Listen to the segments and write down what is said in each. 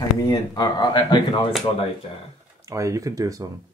tag me in. Or, or I, I can always go like. Uh, Oh yeah, you can do some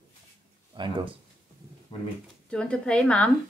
angles. what do you mean? Do you want to play, Mum?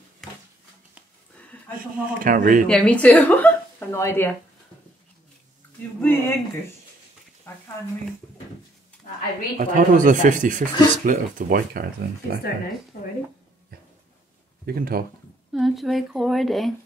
I don't know how Can't to read. Yeah, me too. I've no idea. You read English. I can't read. I read. I thought it was a 50-50 split of the white cards and black cards. already. You can talk. It's recording.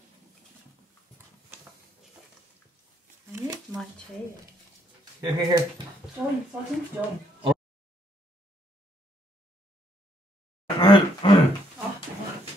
I need my chair. Here, here, here. Oh, something's done.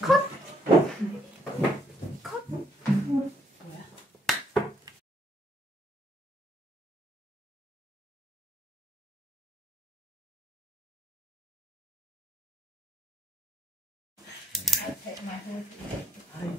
Cut. Cut.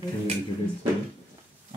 Can you introduce me?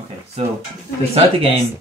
Okay, so to start the game,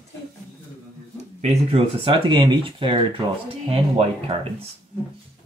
basic rules. To start the game, each player draws 10 white cards.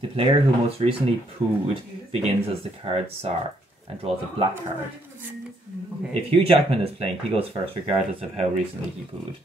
The player who most recently pooed begins as the card Tsar and draws a black card. If Hugh Jackman is playing, he goes first regardless of how recently he pooed.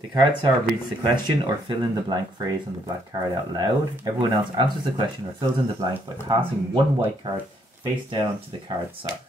The card Tsar reads the question or fill in the blank phrase on the black card out loud. Everyone else answers the question or fills in the blank by passing one white card face down to the card Tsar.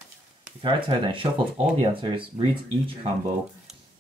The card Tsar then shuffles all the answers, reads each combo.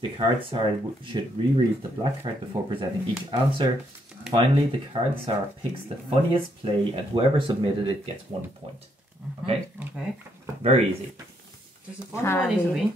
The card Tsar should reread the black card before presenting each answer. Finally, the card Tsar picks the funniest play, and whoever submitted it gets one point. Mm-hmm, okay? Okay. Very easy. There's a fun one is.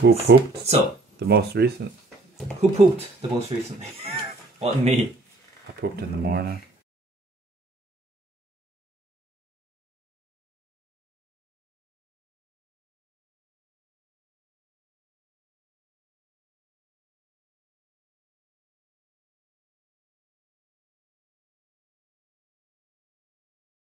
Who pooped So, the most recent? who pooped the most recently? Wasn't me. I pooped in the morning.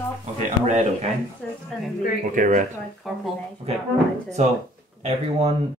Okay, I'm red, okay? Okay, red. Purple. Okay, So, everyone.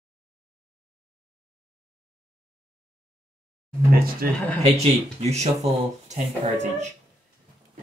HG. Hey G, you shuffle 10 cards each.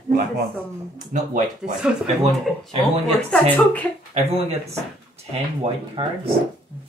Black one. Not white, white. Everyone, everyone gets That's 10. okay. Everyone gets 10 white cards,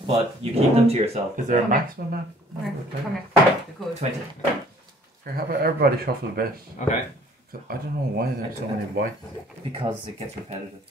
but you keep them to yourself. Is there a maximum man? Come here. Okay. Come here. The code. 20. Okay, how about everybody shuffle a bit? Okay. 'Cause I don't know why there's so many white. Because it gets repetitive.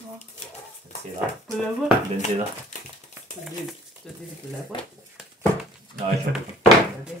Didn't see that. Didn't see that. Does it level? No, I should. Okay.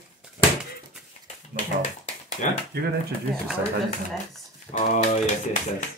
No problem. Yeah? You're gonna introduce Yeah, yourself. I ours is didn't know. next. Oh, yes, yes, yes.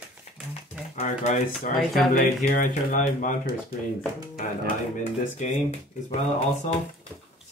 Okay. Alright, guys. My Alright, job Blade is- here at your live monitor screens. And I'm in this game as well, also.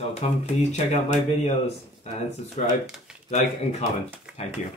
So come, please check out my videos and subscribe, like, and comment. Thank you.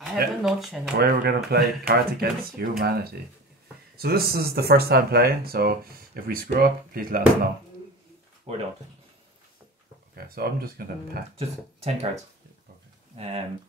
I have a note channel. Today we're gonna play Cards Against Humanity. So this is the first time playing, so if we screw up, please let us know. Or don't. Okay, so I'm just gonna pack. Just 10 cards. Um,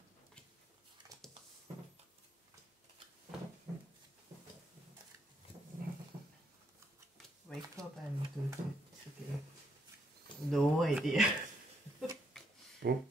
Wake up and do it together. No idea. I'm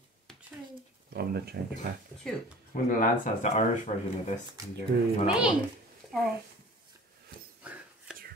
gonna change back. Two. When the lads has the Irish version of this. and you're- well, not Me. one.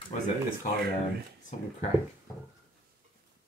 What's it? It's called um, something crack.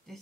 This.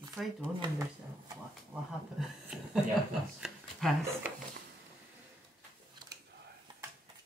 If I don't understand what what happened, yeah. pass.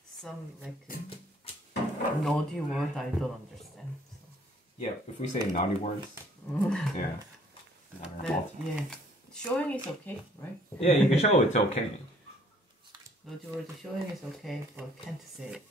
Some like naughty word I don't understand. Yeah, if we say naughty words, yeah. Not our But, fault. yeah. Showing is okay, right? Yeah, you can show it's okay. Naughty word showing is okay, but can't say it.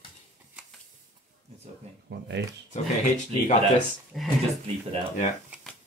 It's okay. One eight. It's okay, HD Leave got this. Just bleep it out. Yeah.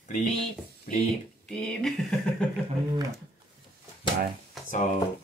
Bleep. Beep, beep, beep. Nine. So,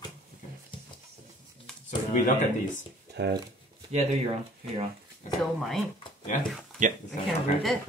so do we look at these? Ten. Yeah, there you're on. There you're on. so mine. Yeah? Yeah. I that can okay? read it.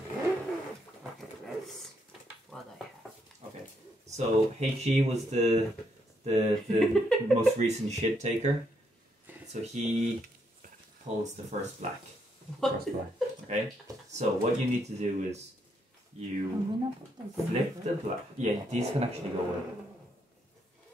Okay, that's what I have. Okay. So HE was the the the most recent shit taker. So he pulls the first black. First black. Okay. So what you need to do is you flip the black. Yeah, these can actually go in.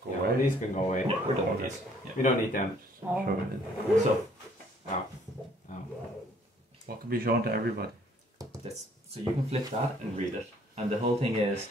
Go Yeah, away. these can go away. Yeah, we're done with these. Yeah. We don't need them. Oh. So Oh. Oh. What can be shown to everybody? that's so you can flip that and read it. And the whole thing is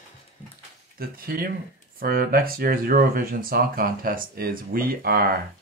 The theme for next year's Eurovision Song Contest is We Are.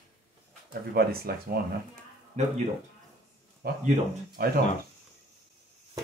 Everybody selects one, no? no, you don't. What? You don't. I don't. No.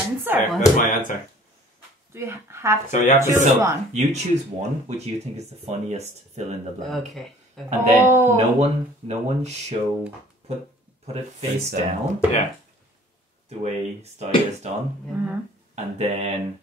Answer Yeah, that's my answer. Do you have So you have to choose so- one? You choose one which you think is the funniest. Fill in the blank. Okay. okay. And then Oh. no one, no one show put put it face, Face down. down, Yeah. the way Style is done, Mhm. and then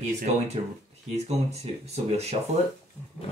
he's HC. going to he's going to so we'll shuffle it.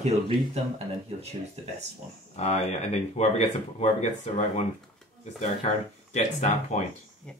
He'll read them and then he'll choose the best one. Ah, yeah, and then whoever gets the whoever gets the right one, is their card gets that point. Yeah.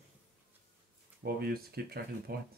What we use to keep track of the points.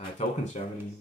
Uh, tokens, do you have any?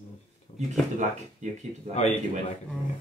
You keep the black. You keep the black. Oh, you if keep win. like it. Mm. Yeah.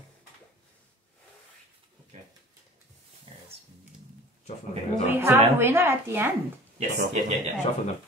Shuffle Okay. them. Will we well. So have now- winner at the end? Yes. Shuffle Yeah, yeah, them. yeah. Shuffle them.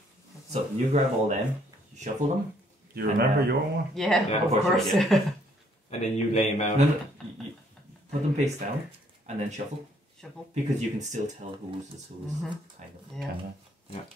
So you grab all them. You shuffle them. Do you remember And, uh, your one? Yeah, Yeah, of of course. course And then you lay them out. No, no. You, you put them face down and then shuffle Shuffle. because you can still tell whose is whose. Mhm. Kind of. Yeah. Kinda.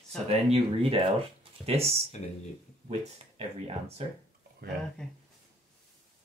So then you read out this And then you. with every answer. Okay. Okay.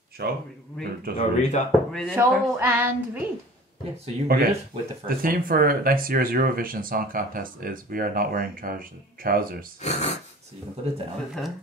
Show? Read, Or just No, read? read that. read it Show and read. Yeah. So you read Okay. it with the The first theme for next year's Eurovision Song Contest is We Are Not Wearing Trousers. trousers. one. So you can put it down. Put the-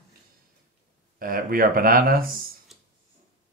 Uh, we are bananas.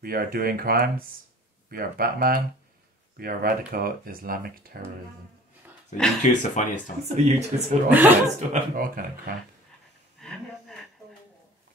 We are doing crimes. We are Batman. We are radical Islamic terrorism. So you choose the funniest one. So you choose the They're all kind best one. of, they're all kind of crap.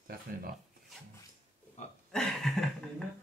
Definitely not.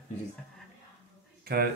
You just, Can I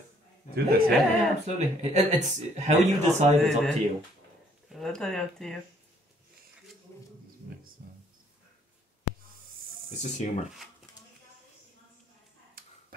do this? Yeah, Yeah. yeah, absolutely. It, it- it's how you decide. It's up to you. What up to you? Makes sense. it's just humor.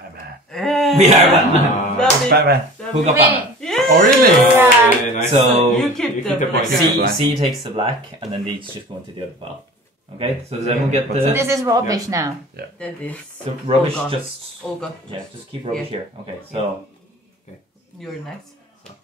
Batman. Eh, We are Batman. Uh, Love it. Batman. Who got Batman? Yeah. Oh, really? Yeah. yeah, nice. So You keep the black. point. C, black. C takes the black, and then these just go into the other pile. Okay. So does everyone get What's the? that? This is rubbish now. Yeah. That is So rubbish. Olga. Just Olga. yeah. Just keep rubbish here. Okay. So Okay. You're next. So.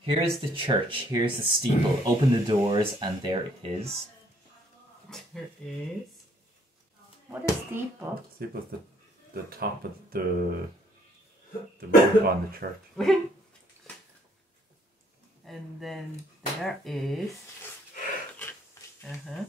here's the church. Here's the steeple. Open the doors, and there it is. There is. What is steeple? See, was the the top of the the roof on the church. And then there is. Uh huh.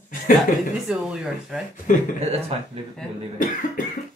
this is all yours, right? Yeah, That's fine. Leave it. Yeah. We'll leave it.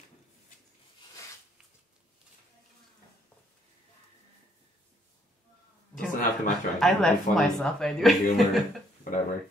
doesn't have to match right. I left funny. myself anyway. Humor, whatever.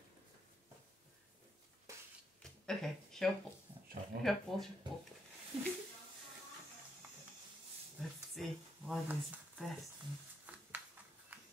okay, shuffle. Shuffle, shuffle. Let's see what is best.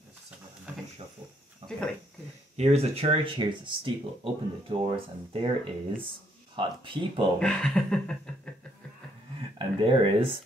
Let's have another shuffle. Okay. Quickly. Here's a church. Here's a steeple. Open the doors, and there is hot people. and there is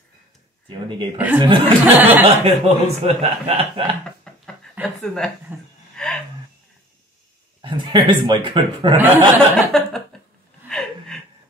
the only gay person in. That's enough. and there is my good friend.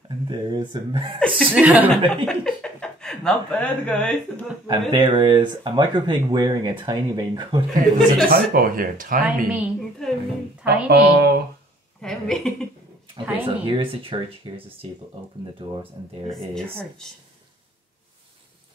And there is a masturbation. Not bad, guys. Not bad. and there is a micro pig wearing a tiny raincoat. There's a typo here. Tiny. Tiny. Tiny. Tiny. Oh, Tiny. Okay, so here's the church, here's the steeple. Open the doors, and there This is. church.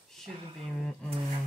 Should be. Mm,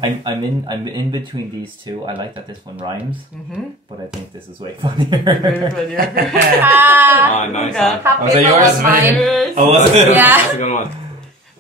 I'm I'm in I'm in between these two. I like that this one rhymes, mm-hmm. but I think this is way Very funnier. Ah, Ah, nice. Okay. one. happy Was yours, mine. Megan? oh, was it? Yeah. That's a good one.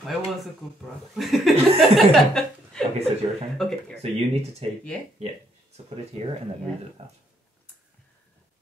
Mine was a good bro. okay, so it's your turn. okay, here. So you need to take. Yeah? Yeah. So put it here and then Yeah. read it out.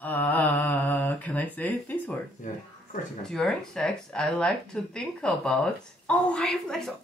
Uh, can I say these words? Yeah, of course you can. During sex, I like to think about. Oh, I have nice.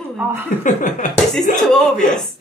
Oh. this is too obvious.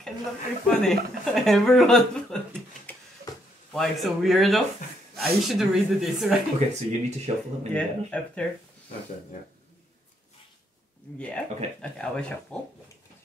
Cannot be funny. Everyone's funny. Why so weirdo? I should read this right. Okay, so you need to shuffle them Yeah, it. after. Okay, yeah. Yeah. Okay. Okay, I will shuffle.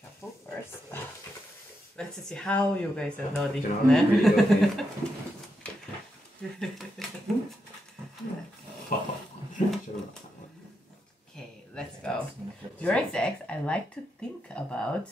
Shuffle first. Let's see how you guys are nodding. You know, man. really good thing. Sure. During sex, I like to think about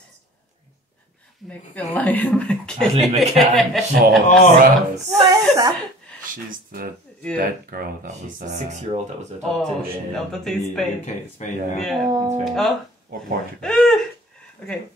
Magdalene Madeleine McCann. Oh, gross. What is that? She's the Yeah. dead girl that She's was the uh, six-year-old that was Oh, adopted she in adopted the Spain. UK, Spain. Yeah. Yeah. Yeah. in Spain. Oh, or Portugal. okay.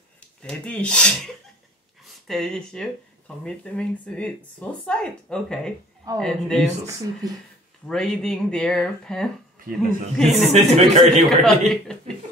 Daddy issue. Daddy issue. Committing sui- suicide. Okay. Oh, and then Jesus. creepy. braiding their pen. Penises. penis It's a curly curly.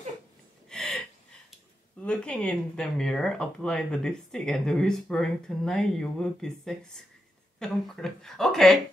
Looking in the mirror, apply the lipstick and whispering, Tonight you will be sexy. I'm cra- Okay.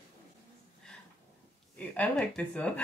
I like this one.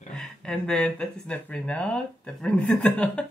Yeah. And then that is definitely not. Definitely not.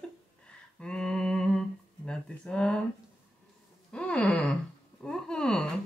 Mm, not this one. Hmm. Mm-hmm.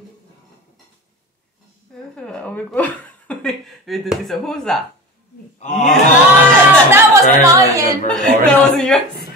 Oh my god. we, we do this one. Who's that? that was Very, annoying. very good, very good. That was yours.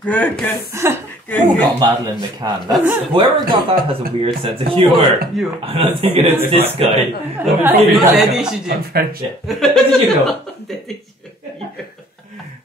Good, good. Good, Who good. got Madeleine McCann? That's whoever got that has a weird sense of humor. You. I'm not thinking it's this guy. Daddy should I'm you. French. Yeah. What did you know? Daddy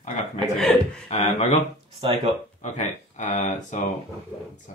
I got committed. Um, I go. Strike up. Okay. Uh, so.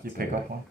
You pick up one.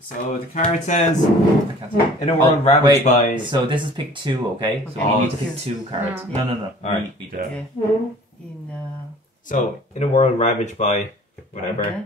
So the card says, I can't see. "In a world Oh, ravaged wait. by." So this is pick two, okay? So Okay. you need to pick two cards. No, no, no. Alright. We, we do. Yeah. In uh So in a world ravaged by whatever, okay.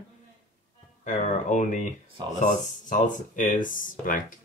our only Solace. solace, solace is blank.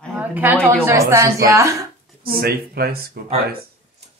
I I have no can't idea what- understand, is yeah. Safe place, good Alright. place.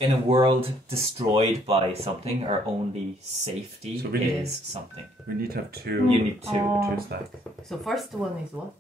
In a world destroyed by something, our only safety So we need- is something. We need to have two. You need two. two stacks. So first one is what?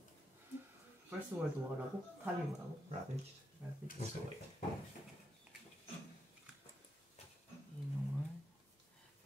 First word 뭐라고? 칼이 뭐라고? Ravaged. Ravaged.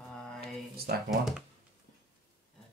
By Stack one.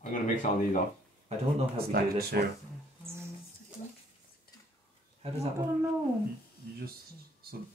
I'm gonna mix all these up. I don't know how we do this two. one. How does that work? I don't know. You just so.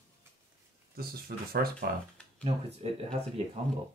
This is for the first pile. No, because it, it has to be a combo.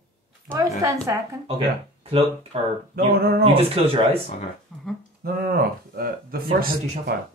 First Yeah. and second. Okay. Yeah. Clo- or No, you, no, no, You just close your eyes. Okay. No, no, no. no. Uh, the Yeah, first how do you shuffle? pile.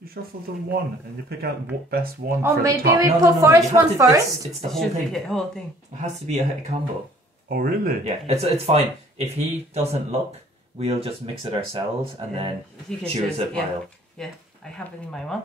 You shuffle the one, and you pick out the best one Oh, for maybe the top. we No, put no, no, first you one to- first? It's, it's the whole thing. the whole thing. It has to be a, a combo. Oh, really? Yeah, it's it's fine. If he doesn't look, we'll just mix it ourselves and then he can choose a Yeah, pile. I have it in my one.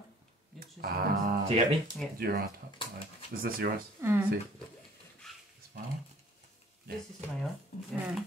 You choose Ah. Do you get me? You're on top. Right. Is this yours? Mm. See. This one. first. This is my one. Yeah.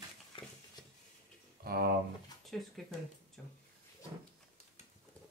Mm. Um. Choose quickly. Joe.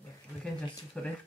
Yeah, we can just put it.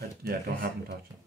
I, yeah. Don't have them touch it.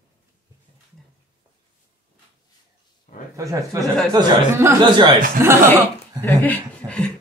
All right. Close your eyes. Close your eyes. Close your eyes. Close your eyes. Okay. okay.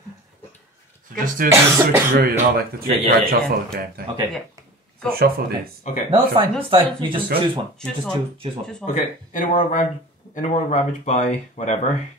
So just do the switcheroo, you know, like the three Yeah, yeah, card yeah, shuffle game thing. Okay. Yeah. So Go. shuffle Okay. these. Okay. No, it's fine. Just- It's fine. You just just- choose one. You choose just one. choose choose one. Choose one. Okay. In a world ravaged, in a world ravaged by whatever,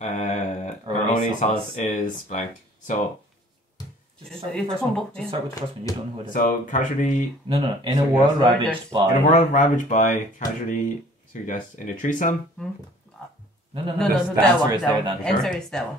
uh, our Only only solace. solace is blank. So, Just start it's with the first one. Just start with the first one. You don't know who it is. so casually no, no, no. In a world ravaged by. in a world ravaged by casually suggest in a threesome. No, no, no. No, no, no, the that answer one. is That there one. then. Answer is that one.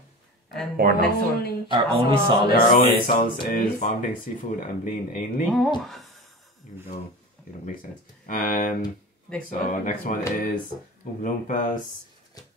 And Or no. next one. Only Our only solace. Our only is- solace is Yes. vomiting seafood and bleeding anally. Oh. You don't, you don't make sense. Um, Next so one. next one is Oompa Loompas.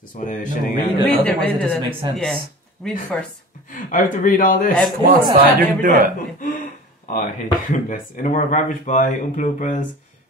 This one is No, shitting read out. it. Read it, read it it, doesn't make sense. yeah. Read first. I have to read all this. Every Come on, time, you can every do time. Oh, I hate doing this. In a world ravaged by Oompa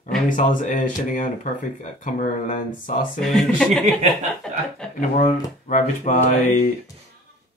Loompas, our only solace is shitting out a perfect uh, Cumberland sausage. In a world ravaged by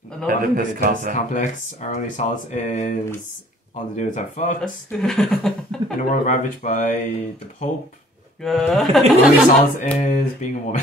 Another one. Oedipus Oedipus complex. complex, our only solace is all the dudes are fucked. In a world ravaged by the Pope, our only solace is being a woman.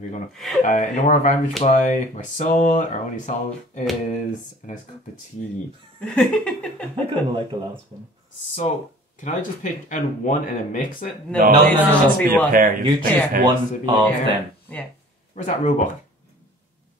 We're gonna, uh, in a world ravaged by my soul, our only solace is a nice cup of tea. I kind of like the last one. So, can I just pick out one and then mix it? no, No, no, no, no, just be be a one. pair. You pick choose pairs. one of fair. them. Yeah. Where's that rule book?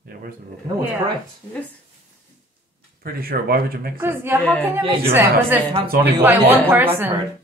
Yeah, where's the rule? No, it's Yeah. correct. Yes. Pretty sure. Why would you mix it? Because it? yeah, how can you mix you it? Because it It's only by one. one Yeah. person.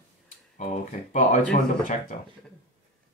Oh, okay. But I just wanted to double check though.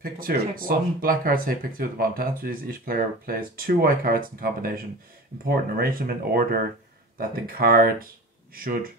Pick Double two. check Some black cards say pick two at the bottom. To answer these, each player plays two white cards in combination. Important, arrange them in order that the card should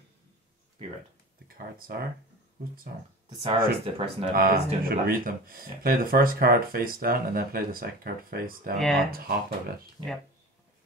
Be right. The cards are. Who's are? The Tsar is the person that is Ah, doing the should black. read them. Yeah. Play the first card face down, and then play the second card face down Yeah. on top of it. Yeah.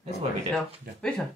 That's what we did. So, Yeah. which one?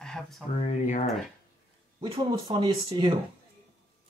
I have some. Pretty hard. Which one was funniest to you?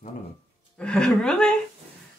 None of them. really?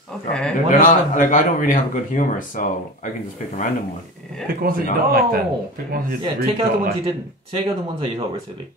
They're, Okay. They're of not like I don't really have a good humor, so I can just pick a random one. Yeah. Pick ones that you No. don't like then. Pick ones that you Yeah, really take out the don't ones like. you didn't. Take out the ones that you thought were silly.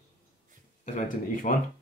I went into each one.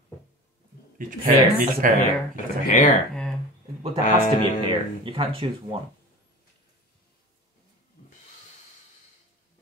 Each pair. Pair. Each As a pair. pair. That's a hair. Yeah. But there has to be a pair. Um, You can't choose one.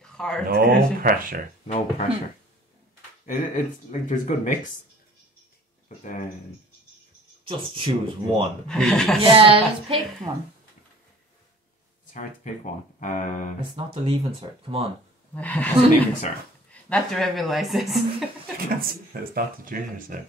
Hard. No pressure. No pressure. it, it's like there's a good mix, but then Just choose one. Yeah, just pick one. it's hard to pick one. Uh, It's not the leaving cert. Come on. what's the name, sir? Not the driving license. it's not the junior cert.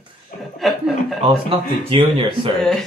Oh, it's not the junior cert.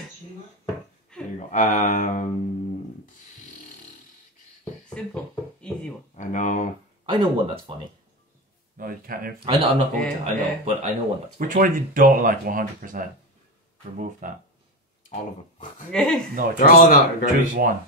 There you go. Um, Simple, easy one. I know. I know one that's funny. No, you can't influence. I know. I'm not going to. Yeah, I know, yeah. but I know one that's. Which one you don't like 100%? Remove that. All of them. Okay. No, They're choose, all not choose great. one.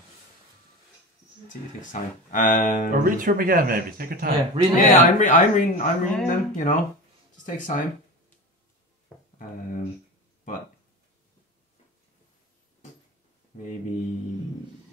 It takes time. Um, Or read through them again, maybe. Take your time. Yeah, read it. Yeah, again. I'm, re- I'm reading. I'm reading Yeah. them. You know, just takes time. Um, but maybe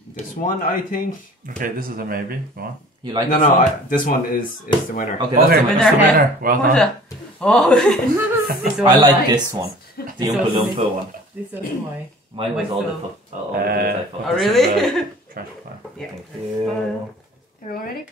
this one. I think. Okay, this is a maybe. Go on. You like no, this no. one? I, this one is is the winner. Okay, Okay, that's the winner. that's the Winner. winner. Well What's done. that? Oh, this I like mine. this one. The This Oompa Loompa one. This one's mine. Mine was all the Myself. all the I Uh, thought. Oh, really? Trash pile. Yeah. Thank you. Everyone ready?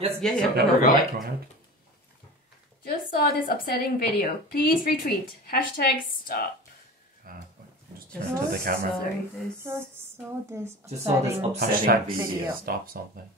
Yes. Yeah, yeah. So, Yeah, there we go. Go ahead. Just saw this upsetting video. Please retweet. Hashtag stop. Ah, just Just turn to the saw camera. Sorry. this. Just saw this Just saw this upsetting upsetting Hashtag video. stop something.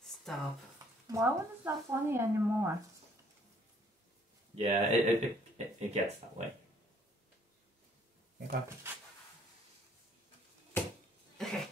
Stop. Why one is not funny anymore? Yeah, it, it, it, it, it gets that way. Okay. Okay.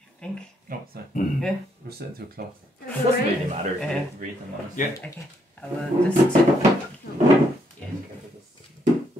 I think. Oh, sorry. Yeah. We're sitting too close. It doesn't really matter if Yeah. you read them honestly. Yeah. Okay. I will just. Yeah.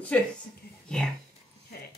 Yeah. Okay.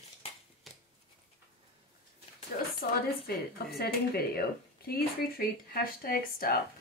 Just saw this vid- upsetting video. Please retweet. Hashtag stop.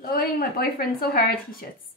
Blowing my boyfriend so hard he shits.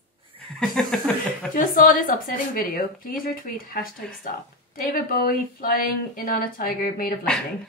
Just saw this upsetting video. Please retweet. Hashtag stop. David Bowie flying in on a tiger made of lightning.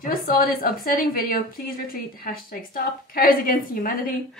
Just saw this upsetting video. Please retreat. Hashtag stop. Cards Against Humanity.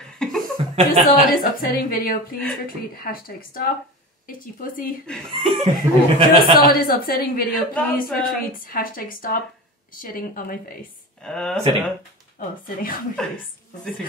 Just saw this upsetting video. Please retreat. Hashtag stop. Itchy pussy. Just saw this upsetting video. Please retreat. bad. retweet. Hashtag stop. Shitting on my face. Uh, Sitting. Oh, sitting on my face. Sitting.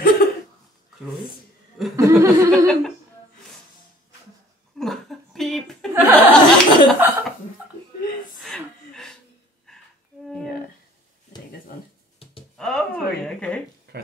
Chloe. Beep.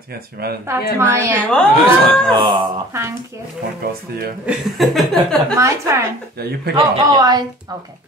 okay. Cards Against Humanity. That's Yeah, my okay. end. What? Aw. Thank you. Point goes to you. My turn. Yeah, you pick Oh, it. oh, I. Okay.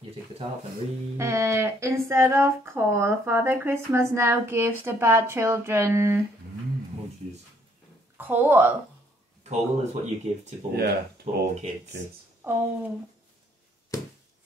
You take the top and read. Uh, instead of call, Father Christmas now gives the bad children Oh, jeez. coal. Coal is what you give to old, Yeah, to old kids. kids. Oh.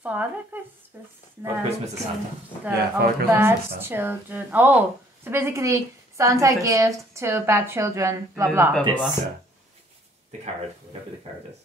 Father Christmas now. Father Christmas is gives Santa. The Yeah, Father oh, Christmas bad is Santa. children. Oh, so basically, Santa gives to bad children. Blah Blah, blah. blah. This. Yeah. The card, whatever the card is.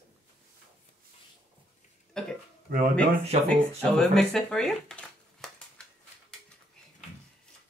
Okay. Well Mix. Shuffle- mix. I shuffle will first. mix it for you.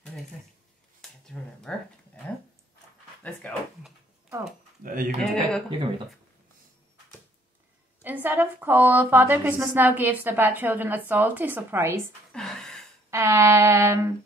What is this? I have to remember. Yeah. Let's go. Yeah, you can Yeah, do go, it. go, go. You can read them. Instead of coal, Father Christmas now gives the bad children a salty surprise. Um,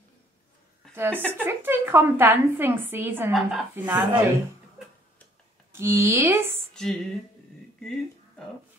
the Strictly Come Dancing season finale. Geese G.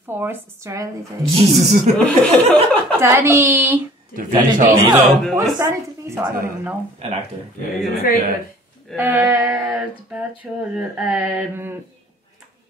Force Strategy. Jesus. Danny DeVito. DeVito. Who is Danny DeVito? I don't even know. An actor. Yeah, Yeah. yeah. Very Yeah. good. Uh, the bad children. Um,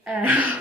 uh,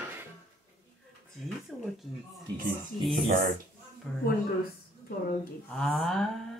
Geese or geese? Geese. Geese. Bird. One goose, plural geese. Ah.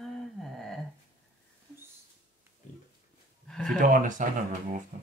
If you don't understand them, remove them.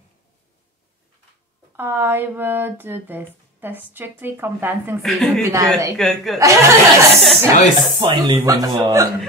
I will do this. The Strictly Come Dancing season finale. good, good, good. Nice. Finally win one.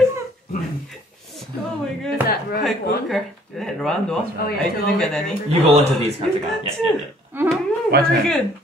oh my Is god. that round Quick one? looker. Yeah, round one. Oh yeah, I didn't get any. You go into these cards again. Yeah, yeah, yeah. Mm, My very turn. good.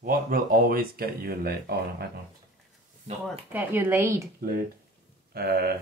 What will always get you late? Oh no, I don't. What? Get you laid. Late. Uh,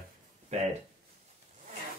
Bed.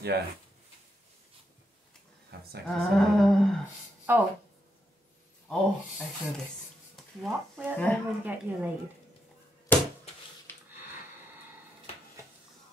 yeah. Have sex. with Uh, someone. Oh, oh, I know this. what will Yeah. ever get you laid?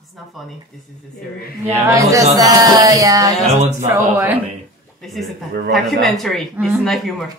It's not funny. This is a serious. Yeah, I that just, one's uh, not- yeah, I That just one's not throw that away. funny. This is a We're running documentary. It's not humor.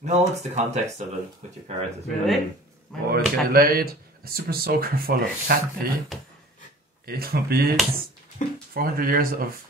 No, it's the context of it with your cards. as well. Really? Always get you laid. A super soaker full of cat pee. Anal beads. 400 years of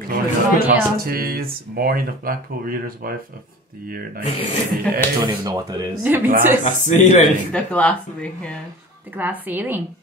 colonial Oh, yeah. atrocities. Maureen of Blackpool, Reader's Wife of the year I 1988. don't even know what that is. Me Glass too. That's ceiling. The glass ceiling, yeah. The glass ceiling.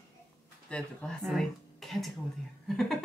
The, the glass ceiling. Can't go with you.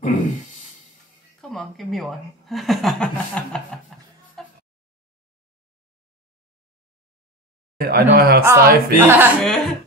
Come on, give me one. I know how Oh. stify.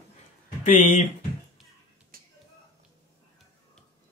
Beep.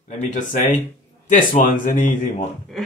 Let me just say, this one's an easy one.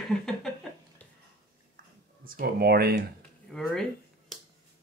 Let's go with Maureen. Worry?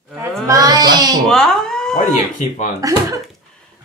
That's Uh, mine. What? Why do you keep on?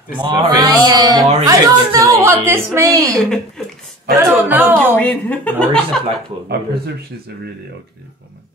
This Maureen. famous Maureen I don't know what this means. I That's don't what know. you win. Maureen of Blackpool. I presume she's a really ugly woman.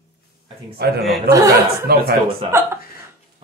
I think so. I don't know. Yeah. No offense. No Let's go with that.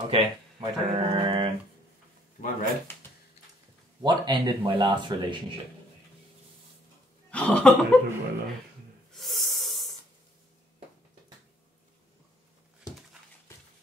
Okay, my turn. Come on, Red. What ended my last relationship?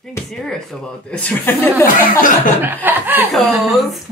Being serious about this, right? because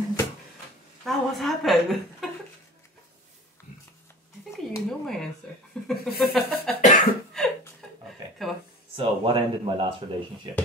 that was happened. I think you know my answer. Okay. Come on. So, what ended my last relationship?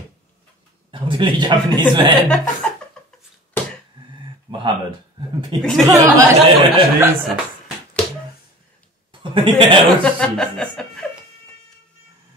Elderly Japanese man. Muhammad. Jesus. yeah, oh, Jesus.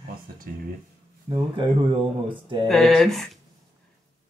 What's the TV? No guy who's almost dead. Then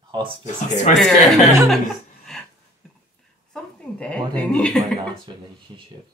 Hospice Hospice care. care. something dead what in ended my last relationship?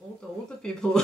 All the older people.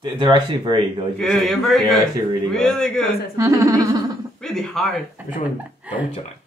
They- They're actually very good. you good, you're very They're good. actually really, good. really good. Process of elimination. Really hard. Which one don't you like?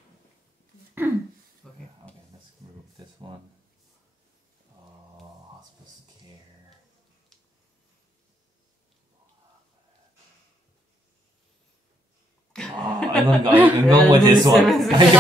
Okay. Okay, let's group this one. Oh, hospice care. Oh, I'm gonna go, I'm going with this one. I'm going that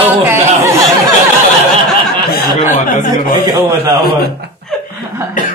That's a good one. That's a good one. I'm one. that one.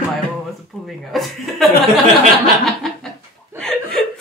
my one was pulling out.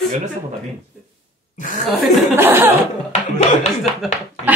You understand what that means? I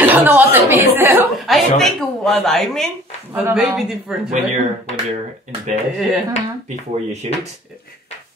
don't know what that means. though. I think what I mean, but don't maybe know. different. When you're when you're in bed yeah. before you shoot,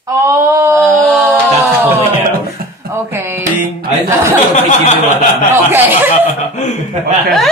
Oh. that's pulling out. Okay. Ding. I don't think you knew what that meant. Okay.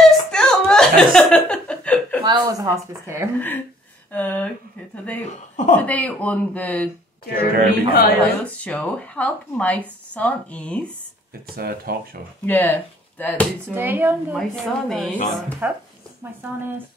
still. Mine was a hospice care. Uh, okay, today, today on the Jeremy Jeremy Kyle. Kyle's show, help my son is. It's a talk show. Yeah, that is. Stay um, on the my son is. Son. Help. My son is.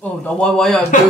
Oh, no, why, why I'm doing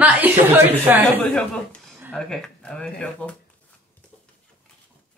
Not your turn. Shuffle, shuffle. Okay, I will shuffle.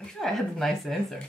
Actually, I had a nice answer.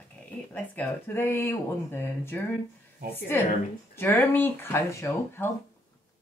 Okay, let's go. Today on the Jer- Oh, Still. Jeremy. Jeremy Kyle show, help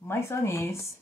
my son is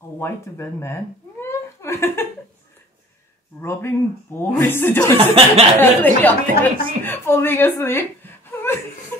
a white bed man. Rubbing Boris Johnson falling asleep.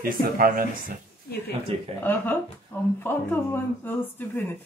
He's the prime minister. That's okay. Uh huh. Unfathomable stupid.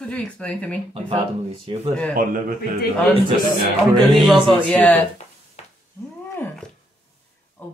Could you explain to me? Unfathomably stupid. Yeah. Unlimited. Ridiculous. It's just Yeah. Unbelievable, crazy yeah. stupid. Yeah. A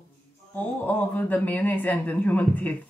bowl of the mayonnaise and the human teeth.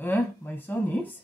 Uh, my son is.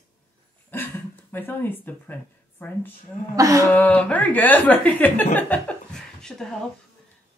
my son is the French. French. Uh, very good, very good. Should help.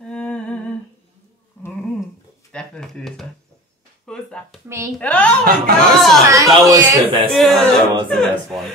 Uh, mm, definitely this one. Who's that? Me. Oh my god! that was Thank the best Yeah. one. That was the best one.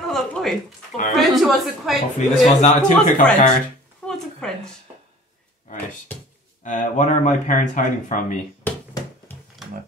Cannot avoid. But Alright. French was a quite. Hopefully this was not a Who two was pickup French? card. Who was a French? Alright. Uh, what are my parents hiding from me?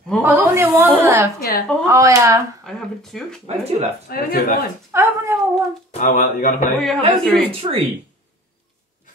Oh, only one left. Yeah. Oh yeah. I have a two. I have two left. I only Two have left. one. I only have a one. Oh well, you gotta Oh, play. you have How a do you three. have three?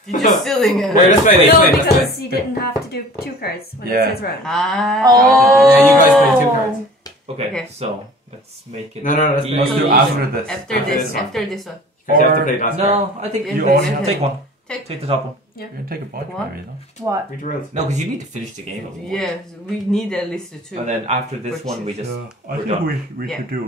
Did you stealing it? Here, let's play this. No, play, let's because play. you didn't have to do two cards when Yeah. it says round. Ah. Oh. Yeah, you guys play two cards. Okay, Okay. so let's make it. No, no, let's play. Let's do after this. After After this, this after this one. Because you have to play last card. No, I think Yeah, You yeah, only yeah. have take one. Take- Take the top one. You can take a point What? maybe, no? What? Read the rules. No, because you need to finish the game. otherwise. Yes, we need at least a two. And then after this one, we just. So, I think done. we, we Yeah. should do a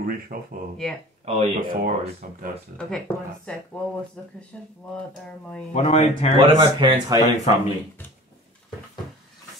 reshuffle Yeah. Oh yeah. before of we come down to Okay. One sec. What was the question? What are my? What are my parents? What are my parents hiding from me?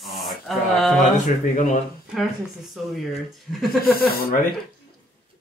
Oh, God. Uh, Come on, this should be a good one. Parents is so weird. Everyone ready?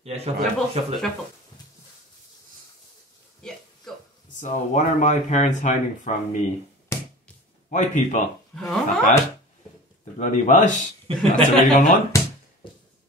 Yeah, shuffle, Shuffle. Shuffle it. shuffle. Yeah, go. So, what are my parents hiding from me? White people. Not Huh? bad. The bloody Welsh. That's a really good one.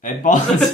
Ed Balls.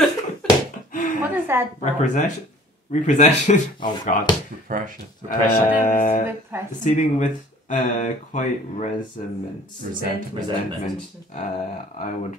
What is that? ball? Representation. Repossession. Oh god. repression. Repression. Uh, Repression. the with uh, quite resentment. Resentment. Resentment. Uh, I would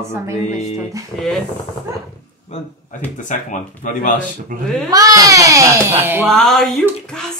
This is some English probably. today. Yes. Well, I think the second one. Bloody Welsh. Mine. Wow, you guys.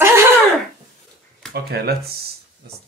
Okay, let's let's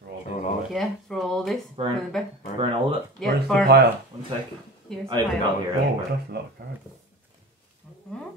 throw all Throw it all away. yeah, throw all this. Burn. Put it. Burn all of it. Yeah, Where's the pile? One sec. Here's I have to pile. go here. Oh, that's a lot of cards. Mm-hmm.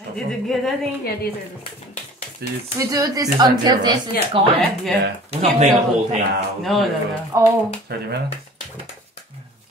I didn't get any. Yeah, these are the. These. We do this until new, this is Yeah. gone. Yeah, yeah. Yeah. We're not playing the whole thing. No, no, no. Oh, 30 minutes?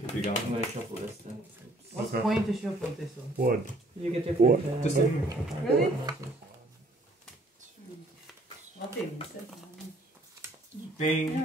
Keep it going. I'm gonna shuffle this then. What's Okay. point to shuffle this one? One. You get different. Uh, Just Really? Nothing. Bing.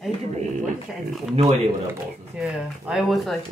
I didn't. no idea what that ball is. Yeah, I was like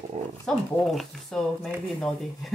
some balls, so maybe nothing.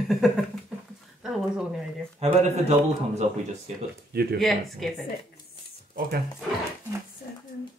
that was the only idea. How about if a double comes up, we just skip it? You do. Yeah, fine. skip it. Six, Okay. seven,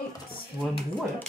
eight, One more.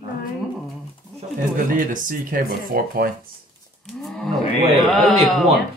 Nine. In the lead is CK with four points. No way. I only one.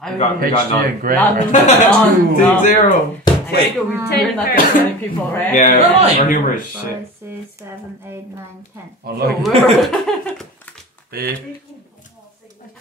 I got- will- got HG and Greg. Not- right? none, Big none. zero. I think we we're not that many people, right? Yeah, Nine. we're numerous. Shit. five, six, seven, eight, nine, ten. Oh, So look. Oh, we're Beep.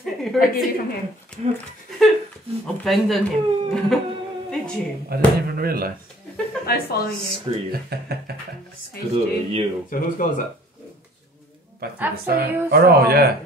I give you from here. abandon him. Did you? I didn't even realize. I was following you. Screw you. Screw you. So whose goes that? Back to the After start. you, Oh no, yeah.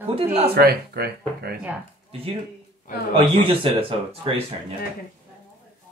Who did last one? Great, great, great. Yeah. Did you? I Oh, you just did it, so it's Gray's turn, yeah. Okay.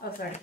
Oh, sorry.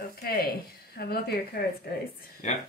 Okay. Have a look at your cards, guys. Yeah.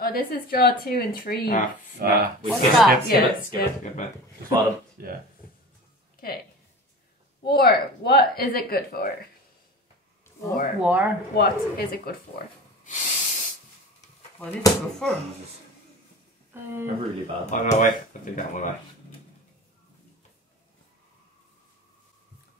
Oh, this is draw two and three. one. Ah, Ah, We What's skip, that? skip, skip Yeah, it, skip it. Good bet. Bottom. yeah. Okay. War. What is it good for? War. War. What is it good for? What is it good for? I'm really bad. Oh no, wait. I think that one back.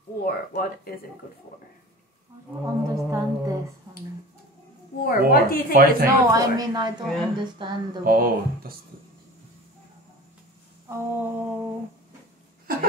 War. What is it good for? I don't understand this. um, War. War. What do you think it's Fighting. No, for? I mean I don't Yeah. understand the. Oh, that's the, Oh. How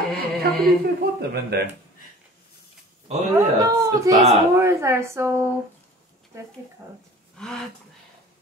did you put them in there? Oh, Oh yeah, no, it's, it's these bad. words are so difficult.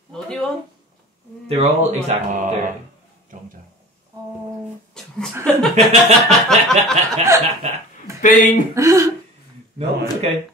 What do you want? They're all exactly. Ah. They're, Jongja. Oh. Bing. no, it's okay.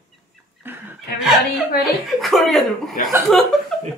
Everybody ready? Korean. Yeah.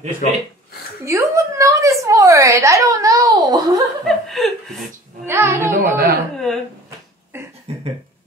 Let's go. You would know this word. I don't know. You did- yeah, I don't know know.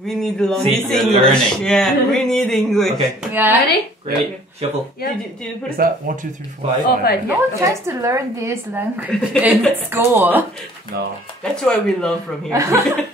It now. We need learn See, this you're English. learning. Yeah, we need English. Okay, Yeah. Ready? great. Shuffle. Yeah. Did you, did you put Is it? that one, two, three, four? Five. Oh, five. No Yeah. one okay. tries to learn this language in school. No. That's why we learn from here.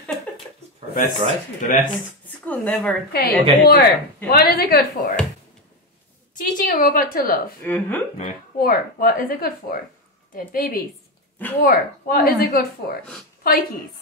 The best, right? The best. School never. Okay. Okay. War. What is it good for? Teaching a robot to love. Mm-hmm. Meh. War. What is it good for? Dead babies. War. What is it good for? Pikeys.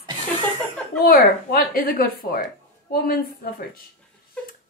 War. What is it good for? Women's suffrage.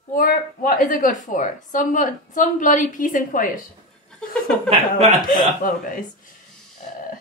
War. What is it good for? Some uh, some bloody peace and quiet. wow. wow, guys. Uh,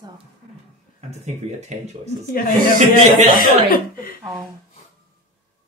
so. And to think we had 10 choices. Yeah, I know. Yeah, sorry. Oh.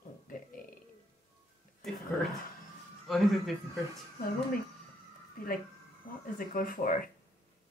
Okay. Difficult. What is it difficult? Well, wouldn't be like, what is it good for?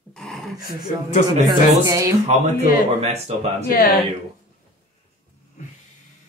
It doesn't make First sense. game. Comical Yeah. or messed up answer Yeah. for you.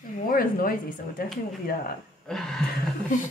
The war is noisy, so it definitely won't be that.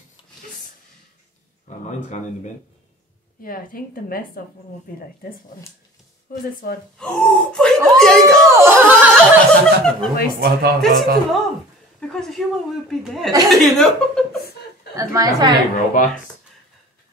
Well, mine's gone in a bit. Yeah, I think the messed up one would be like this one. Who's this one? Finally, I Waste. Well done! This well is done. love. Because a human would be dead. you know? That's my Hey, turn. robots.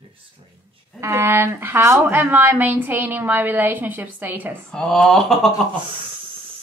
You're strange. And how am I maintaining my relationship status? Oh.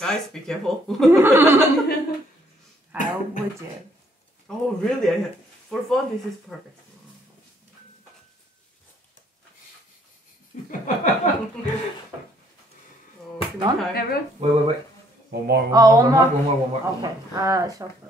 Guys, be careful. How would you? oh, really? I have, for fun, this is perfect. oh, can Done? I- Everyone? Wait, wait, wait. One more, one Oh, more. one more. One more, one more. Okay. Uh, shuffle.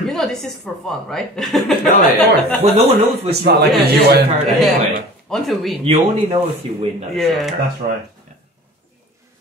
You know this is for fun, right? No, yeah. Well, no one knows which It's not like Yeah, a yeah, UN card yeah. anyway. Until we. You only know if you win. That's Yeah. your That's right.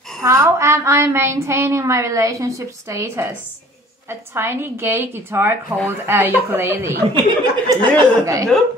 How am I maintaining my relationship status? A tiny gay guitar called a ukulele. Yeah. Okay. No?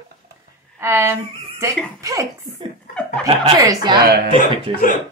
Um, dick pics. Pictures, yeah. Yeah, Take yeah. pictures. yeah.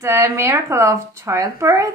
The miracle of childbirth.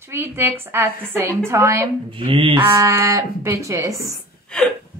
Three dicks at the same time. Jeez. Uh, bitches.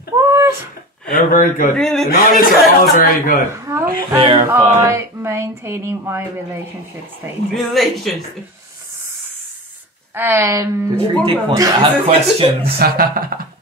What? They're very good. Really? The novels are all very good. How They're am funny. I maintaining my relationship status? Relationship. Um, The three dick ones. I have questions.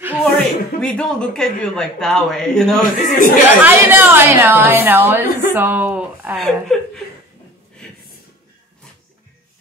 Don't worry, we don't look at you like that way, you know? This is I know, I know, I know. It's so. Uh,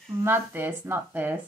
not this, not this.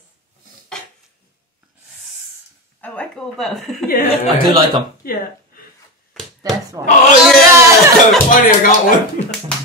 I like all that. Yeah. I do like them. Yeah. This one. Oh yeah! Finally, I got one.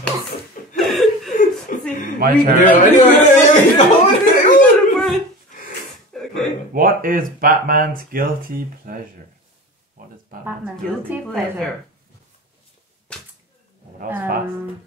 My Yeah, turn. anyway, anyway, okay. What is Batman's guilty pleasure? What is Batman's Batman. Guilty pleasure. Oh, that was fast. Um,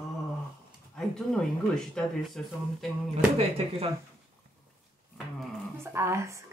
Oh, I don't know English. That is something. It's okay, take your time. just ask.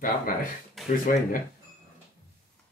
Batman. Bruce Wayne, yeah?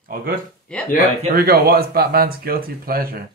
All good? Yep. Yeah. Right, Here we go. What is Batman's guilty pleasure?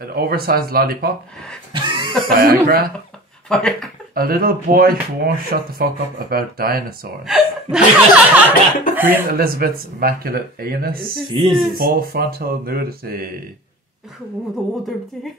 An oversized lollipop, Viagra, a little boy who won't shut the fuck up about dinosaurs, Queen Elizabeth's immaculate anus, Jesus. full frontal nudity. Oh, the older thing.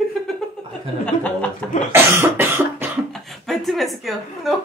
I kind of like all of them. Batman's skill. No.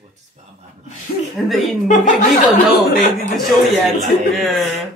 What's Batman like? And the, in movie, we don't know. They didn't show yet. Yeah.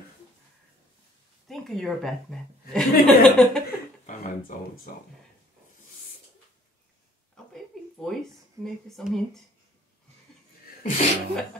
Think you're Batman. Batman's own song. Oh, maybe voice. Maybe some hint. That's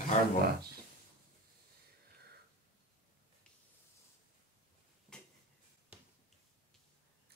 a hard one.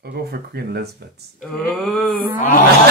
I'll go for Queen Elizabeth's. Oh. Ah.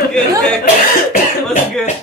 good, good. That was good.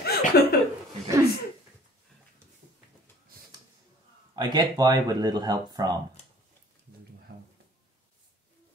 I get by with a little help from.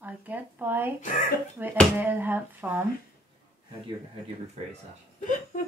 I get by with a little help from. How do you how do you rephrase that?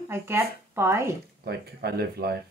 I get by. Like, I live life.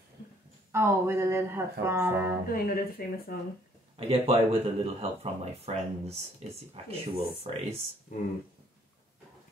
Oh, with a little help, Help from. I don't even know that's a famous song. I get by with a little help from my friends is the actual Yes. phrase. Mm.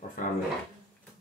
Or family.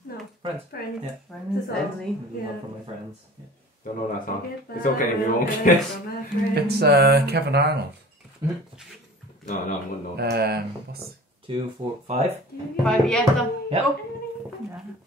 No. Friends. Friends. Yeah. Friends This song. only. A little Yeah. help from my friends. Yeah. Don't know that song. Get It's okay, we by won't with get from my friends. It's uh, Kevin Arnold. No, no, I wouldn't know. Um, what's Two, four, five. Five yet. Yeah. Go.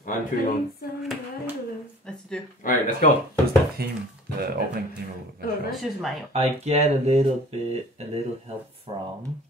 I'm too young. Let's do. Alright, let's go. just the theme, the opening theme of the Oh, show? nice. Choose my I get a little bit, a little help from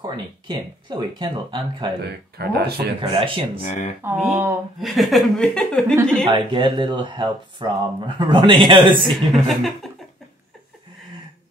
Kourtney, Kim, Khloe, Kendall, and Kylie. The fucking Kardashians. Kardashians. Nah. Oh, Me? I get a little help from running out of semen.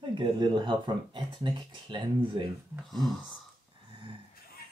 I get a little help from ethnic cleansing.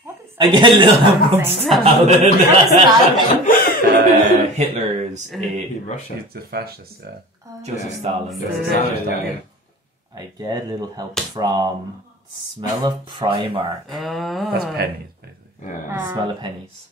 what is I get a little help from Cleansing. salad. Salad. uh, Hitler's In a Russia. He's the fascist, yeah. Joseph Yeah. Stalin. Joseph Stalin, Stalin, yeah. I get a little help from smell of Primark. Ah. That's pennies, basically. Yeah. Uh, Smell of pennies.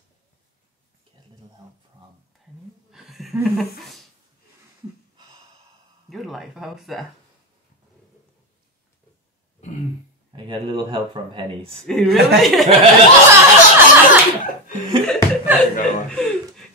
Get a little help from pennies. Good life. How's that? I get a little help from pennies. really?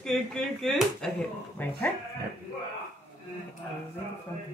good, good, good. Okay, my turn.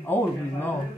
Oh no!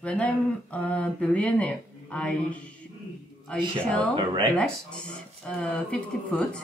When I'm a billionaire, I I Shall shall erect erect a fifty foot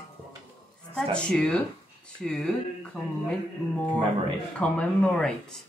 statue to commemorate. Commemorate. Commemorate.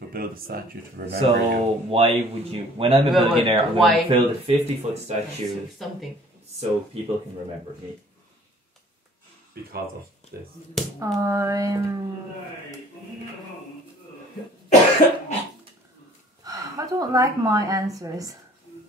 So build a statue to remember So why would you? When I'm a Well, billionaire, I'm going to build a 50 foot statue Something. so people can remember me. Because of this. I'm. I don't like my answers.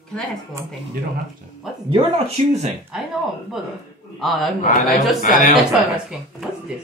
Can I ask one thing? you. You don't have to. What? You're not choosing. I know, but uh, ah, I'm not. I I, know, just I uh, know. that's why I'm asking. What's this?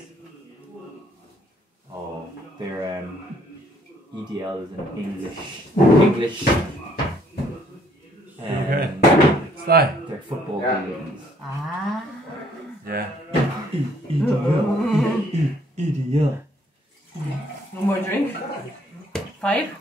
Oh, they're um, EDL is an English English. Okay. Um, Sly. they're football Yeah. hooligans. Ah. Yeah. EDL. No more drink. Five.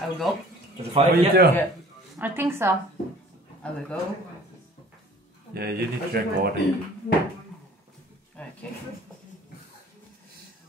I will go. There's a What five. are you yeah. doing? Yeah. I think so. I will go. Yeah, you need to drink water. Okay.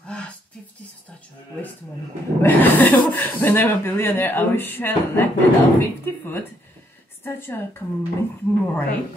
Ah, 50 statue. Waste money. when I'm a billionaire, I will shall elect a 50 foot statue commemorate.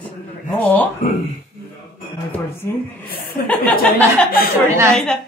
Oh! My 14. China.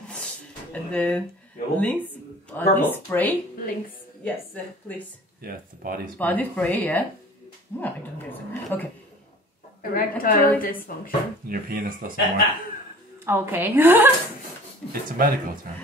And then Lynx uh, Purple. this spray. Lynx. Yes, uh, please. Yeah, it's the body spray. Body spray, yeah. No, I don't use it. Okay. Erectile dysfunction. Your penis doesn't work. Okay. It's a medical term.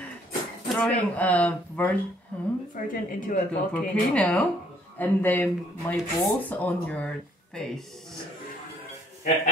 Throwing a virgin. Huh? Hmm? Virgin into a the volcano. volcano and then my balls on your face.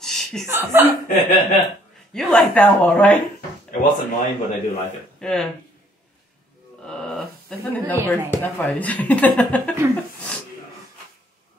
Jesus. you like that one, right? It wasn't mine, but I do like it. Yeah. Uh, definitely not Billionaire. very, not very.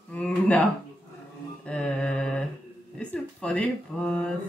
Mm, no. Uh, this is funny, but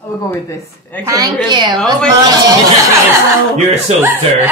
I will go with this. Actually, Thank really- you. Oh my god. You're so dirty.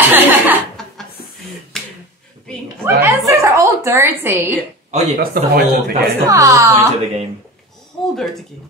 what answers are all dirty. Oh yeah, That's the point whole, of the that's game. the whole point of the game. Whole dirty key.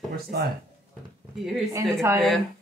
Where's Sly? Here's In the the time.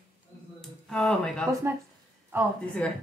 Oh my god. Who's next? Oh, This guy.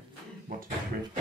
One, two, three.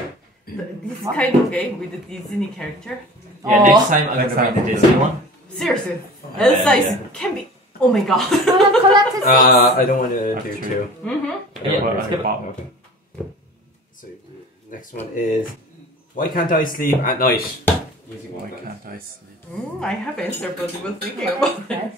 The- This kind of game with the Disney character. Yeah, Oh. next time I'm Next gonna bring the. Disney one. Seriously. And Elsa then, is yeah. can be. Oh my god. we have collected six. Uh, I don't want to do Two. two. mm-hmm. Yeah, well, let's I go. bought one. So, next one is Why can't I sleep at night? Using Why one of can't I sleep? Mm, I have answer, but we were thinking about it.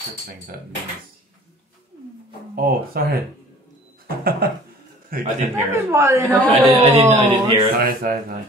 Crippling that means. Oh, sorry. I didn't hear it. I didn't. I didn't. I didn't hear it. Sorry, sorry, sorry.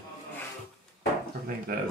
Crippling that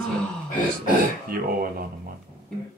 is when you owe a lot of money.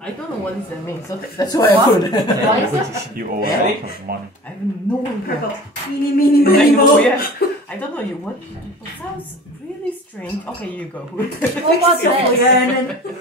I don't know what does that mean, so that's why I put it. What is it? You owe a lot of money. I have no idea. Meeny, meeny, I meeny, know, yeah. I don't know you. What? It sounds really strange. Okay, you go. What was that this?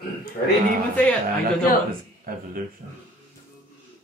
Didn't uh, even say it. Uh, I don't know. That is evolution.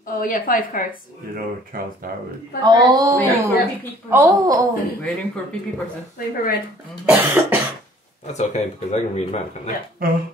Oh yeah, five cards. You know Charles Darwin. Five Oh. Waiting for Oh. pee pee. Oh, Waiting for pee pee person. cards. Wait for red. Mm-hmm. That's okay because I can read them out, can't I? Yeah. Uh-huh.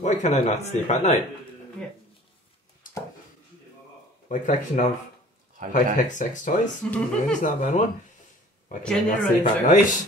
Why can I not sleep at night? Yeah. My collection of high tech sex toys. Mm-hmm. It's not a bad one. Why can I not sleep at night?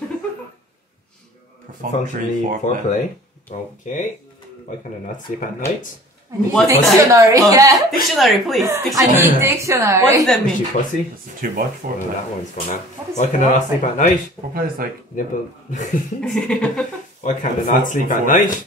Perfunctory Functionally foreplay. foreplay. Okay. Why can I not sleep at night? What dictionary. Oh, Yeah, Dictionary, please. I need Dictionary. need What dictionary. does that Is she pussy? This is too much Oh, foreplay. that one's fun now. What is Why can I not sleep at night? Foreplay is like. Nipple. Why can I not sleep at night?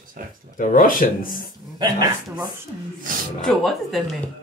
The Russians. That's the Russians. Joe, what does that mean?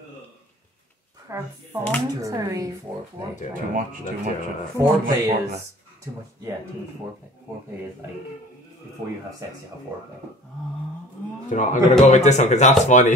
Perfunctory. Foreplay. Too much, too much. of- too Foreplay foreplay. is too much. Yeah, too much foreplay. Foreplay is like before you have sex, you have foreplay. Oh. You know, I'm gonna go with this one because that's funny.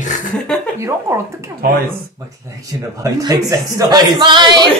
이런 걸 어떻게 Toys. My collection of high tech sex toys. mine.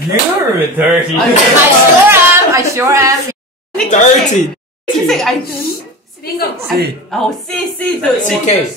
You're dirty. I sure am. I sure am. Dirty. He's like, I didn't. See. Oh, see, see CK.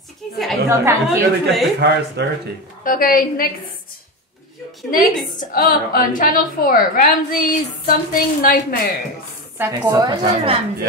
CK said, I don't have you. You're gonna get the eh? cars dirty. Okay, next. Next up on Channel 4, Ramsay's Something Nightmares. 사골 yes, 람지.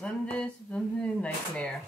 람지 람지 nightmare.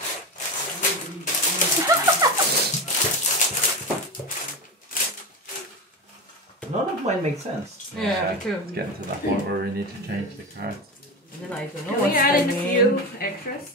None of mine makes sense. Yeah, yeah me. Getting to that point where we need to change the cards. And then I don't know. Can we add in a few extras?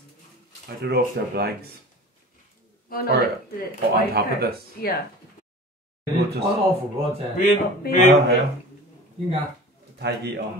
I don't know if they're blanks. Oh no, or, the, the or on top card. of this. Yeah. We'll just... Oh, for God's sake. Being, being, being, being, being, being, being, 太热哦。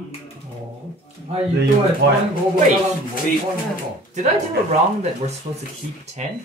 哦，我热都系关嗰个得啦，唔好关嗰个。 Did I do it wrong that we're supposed to keep 10?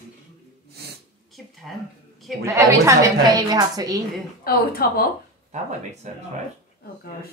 Keep 10. Keep We But every always time we have play, 10. we have to eat. Oh, top up? That might make sense, right? Oh gosh.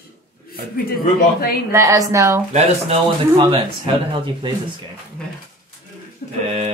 I- We didn't Group even up. play Let us know. Let us know in the comments. How the hell do you play this game?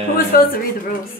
Who was supposed to read the rules?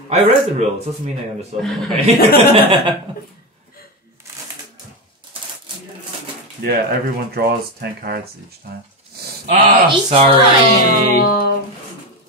I read the rules. Doesn't mean I understood them. Okay? Yeah, everyone draws 10 cards each time. ah, Each sorry. Oh.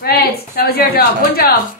Red, that was your job. One job.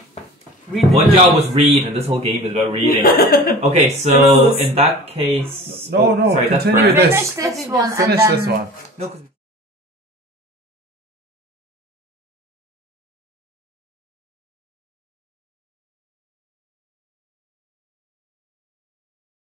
One job was read, and this whole game is about reading. Okay, so in that case, No, oh, no, sorry, that's continue Brad. this. Finish this one and Finish then this one. No, 'cause-